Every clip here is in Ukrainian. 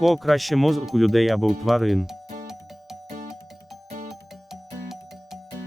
кого краще мозок у людей або у тварин.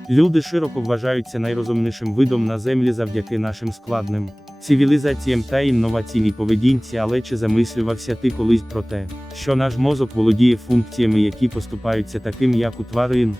Люди широко вважаються найрозумнішим видом на землі завдяки нашим складним цивілізаціям та інноваційній поведінці, але чи замислювався ти колись про те, що наш мозок володіє функціями, які поступаються таким, як у тварин?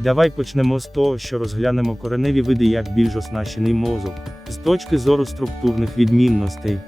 Давай почнемо з того, що розглянемо кореневі види як більш оснащений мозок, з точки зору структурних відмінностей.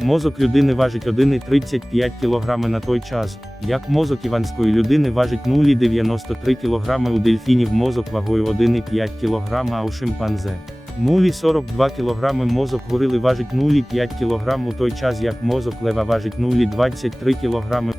Мозок людини важить 1,35 кг на той час, як мозок іванської людини важить 0,93 кг у дельфінів мозок вагою 1,5 кг, а у шимпанзе 0,42 кг мозок горили важить 0,5 кг у той час як мозок лева важить 0,23 кг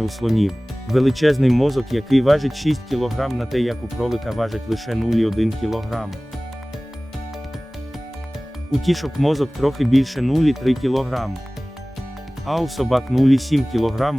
у слонів. Величезний мозок, який важить 6 кг на те, як у кролика важить лише 0,1 кг. У кішок мозок трохи більше 0,3 кг. А у собак 0,7 кг.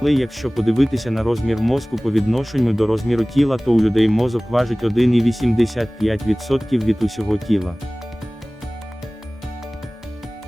Але... Якщо подивитися на розмір мозку по відношенню до розміру тіла, то у людей мозок важить 1,85% від усього тіла.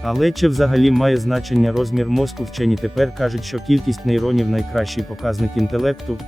Але чи взагалі має значення розмір мозку вчені тепер кажуть, що кількість нейронів найкращий показник інтелекту.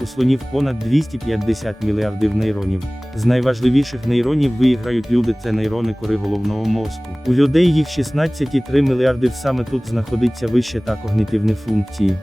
У слонів понад 250 мільярдів нейронів. З найважливіших нейронів виіграють люди це нейрони кори головного мозку. У людей їх 16,3 мільярдів саме тут знаходиться вище та когнітивні функції.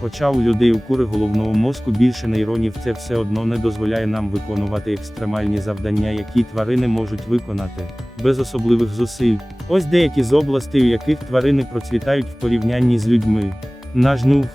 Хоча у людей у кури головного мозку більше нейронів це все одно не дозволяє нам виконувати екстремальні завдання, які тварини можуть виконати, без особливих зусиль. Ось деякі з областей, у яких тварини процвітають в порівнянні з людьми. Наш нюх.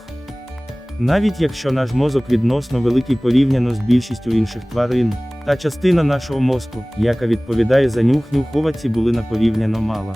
Навіть якщо наш мозок відносно великий порівняно з більшістю інших тварин, та частина нашого мозку, яка відповідає за нюх нюхова цибулина порівняно мала.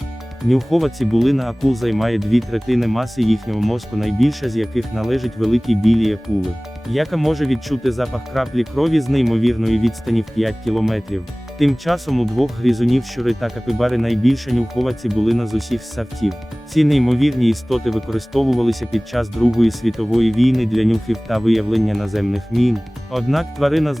Нюхова цибулина акул займає дві третини маси їхнього мозку, найбільша з яких належить великій білій акули, яка може відчути запах краплі крові з неймовірної відстані в 5 кілометрів. Тим часом у двох гризунів щури та капібари найбільша нюхова цибулина з усіх ссавців. Ці неймовірні істоти використовувалися під час Другої світової війни для нюхів та виявлення наземних мін. Однак тварина з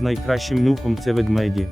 найкращим нюхом це ведмеді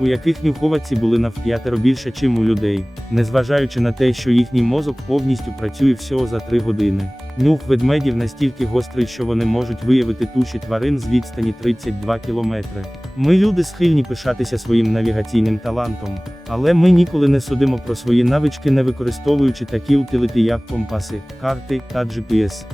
у яких нюхова цибулина в п'ятеро більше, чим у людей, незважаючи на те, що їхній мозок повністю працює всього за 3 години. Нюх ведмедів настільки гострий, що вони можуть виявити туші тварин з відстані 32 кілометри. Ми люди схильні пишатися своїм навігаційним талантом, але ми ніколи не судимо про свої навички, не використовуючи такі утилити, як компаси, карти та GPS.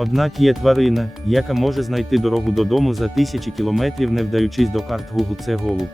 Однак є тварина, яка може знайти дорогу додому за тисячі кілометрів, не вдаючись до карт Google це голуб.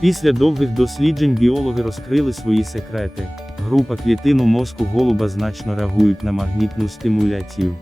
Після довгих досліджень біологи розкрили свої секрети. Група клітин у мозку голуба значно реагують на магнітну стимуляцію.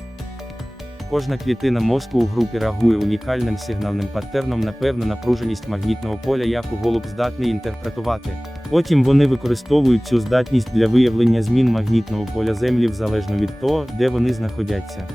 Кожна клітина мозку у групі реагує унікальним сигнальним паттерном на певну напруженість магнітного поля, яку голуб здатний інтерпретувати. Потім вони використовують цю здатність для виявлення змін магнітного поля Землі залежно від того, де вони знаходяться.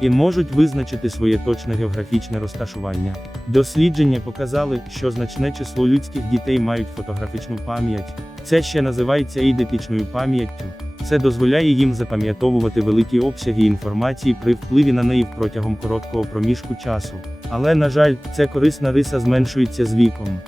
І можуть визначити своє точне географічне розташування. Дослідження показали, що значне число людських дітей мають фотографічну пам'ять. Це ще називається ідентичною пам'яттю. Це дозволяє їм запам'ятовувати великі обсяги інформації при впливі на неї протягом короткого проміжку часу. Але, на жаль, ця корисна риса зменшується з віком.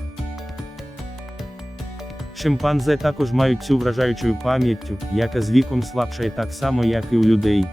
Шимпанзе також мають цю вражаючою пам'яттю, яка з віком слабшає так само, як і у людей.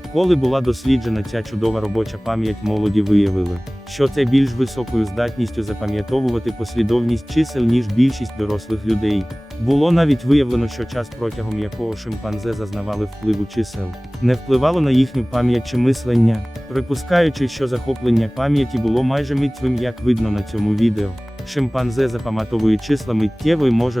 Коли була досліджена ця чудова робоча пам'ять, молоді виявили, що це більш високою здатністю запам'ятовувати послідовність чисел, ніж більшість дорослих людей. Було навіть виявлено, що час, протягом якого шимпанзе зазнавали впливу чисел, не впливало на їхню пам'ять чи мислення, припускаючи, що захоплення пам'яті було майже митцевим, як видно на цьому відео. Шимпанзе запам'ятовує числа миттєво і може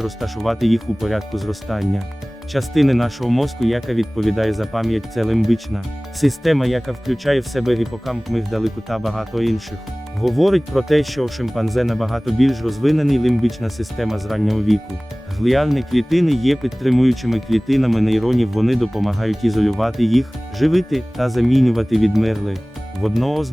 розташувати їх у порядку зростання. Частини нашого мозку, яка відповідає за пам'ять, це лимбична система, яка включає в себе гіпокамп, мигдалику та багато інших. Говорить про те, що у шимпанзе набагато більш розвинений лимбична система з раннього віку. Гліальні клітини є підтримуючими клітинами нейронів, вони допомагають ізолювати їх, живити та замінювати відмерли. В одного з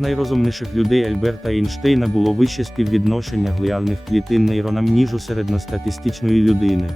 найрозумніших людей Альберта Ейнштейна було вище співвідношення гліальних клітин нейронам, ніж у середньостатистичної людини.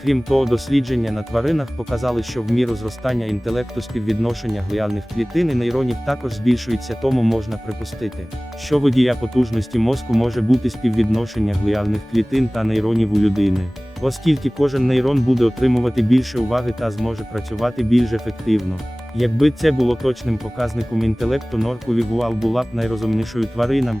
Крім того, дослідження на тваринах показали, що в міру зростання інтелекту співвідношення гліальних клітин і нейронів також збільшується, тому можна припустити, що водія потужності мозку може бути співвідношення гліальних клітин та нейронів у людини, оскільки кожен нейрон буде отримувати більше уваги та зможе працювати більш ефективно. Якби це було точним показником інтелекту, норковігуал була б найрозумнішою тваринам,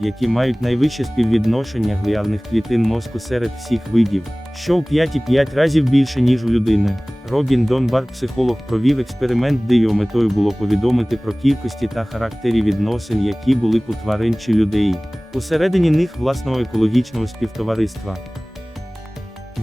які мають найвище співвідношення гліальних клітин мозку серед всіх видів, що у 5,5 разів більше, ніж у людини. Робін Донбар, психолог, провів експеримент, де його метою було повідомити про кількості та характері відносин, які були б у тварин чи людей, усередині них власного екологічного співтовариства.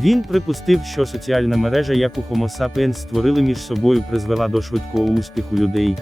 Він припустив, що соціальна мережа, яку Homo sapiens створили між собою, призвела до швидкого успіху людей.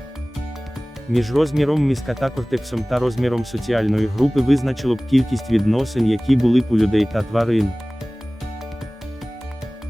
Між розміром мізка та кортексом та розміром соціальної групи визначило б кількість відносин, які були б у людей та тварин.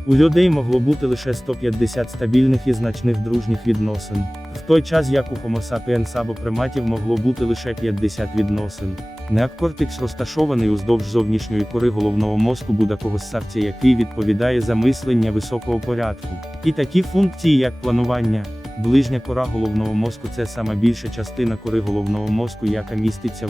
У людей могло бути лише 150 стабільних і значних дружніх відносин, той час як у Homo sapiens або приматів могло бути лише 50 відносин. Неокортекс розташований уздовж зовнішньої кори головного мозку будь-якого ссавця, який відповідає за мислення високого порядку. І такі функції, як планування. Ближня кора головного мозку це сама більша частина кори головного мозку, яка міститься в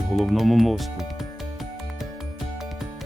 головному мозку.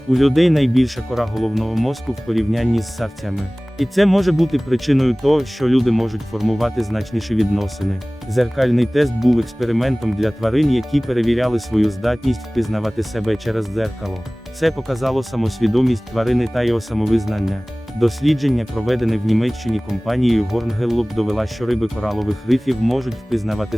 У людей найбільша кора головного мозку в порівнянні з савцями. І це може бути причиною того, що люди можуть формувати значніші відносини. Зеркальний тест був експериментом для тварин, які перевіряли свою здатність впізнавати себе через дзеркало. Це показало самосвідомість тварини та його самовизнання. Дослідження, проведене в Німеччині компанією Горнгеллоп, довела, що риби коралових рифів можуть впізнавати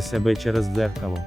себе через дзеркало.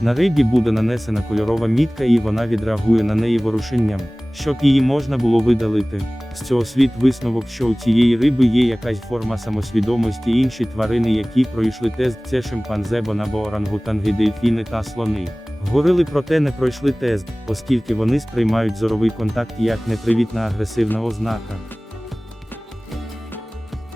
На рибі буде нанесена кольорова мітка і вона відреагує на неї ворушенням, щоб її можна було видалити. З цього слід висновок, що у цієї риби є якась форма самосвідомості інші тварини, які пройшли тест, це шимпанзе, бонабо, орангутанги, дельфіни та слони. Горили проте не пройшли тест, оскільки вони сприймають зоровий контакт як непривітна агресивна ознака.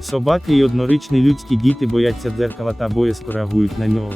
Собаки і однорічні людські діти бояться дзеркала та боязко реагують на нього.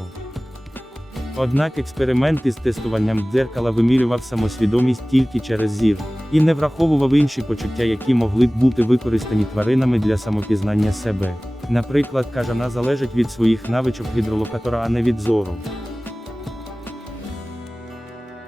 Однак експеримент із тестуванням дзеркала вимірював самосвідомість тільки через зір, і не враховував інші почуття, які могли б бути використані тваринами для самопізнання себе. Наприклад, кажана залежить від своїх навичок гідролокатора, а не від зору.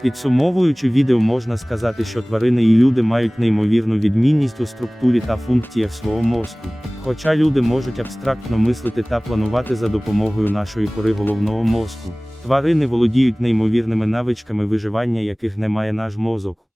Підсумовуючи відео, можна сказати, що тварини і люди мають неймовірну відмінність у структурі та функціях свого мозку. Хоча люди можуть абстрактно мислити та планувати за допомогою нашої кори головного мозку. Тварини володіють неймовірними навичками виживання, яких не має наш мозок.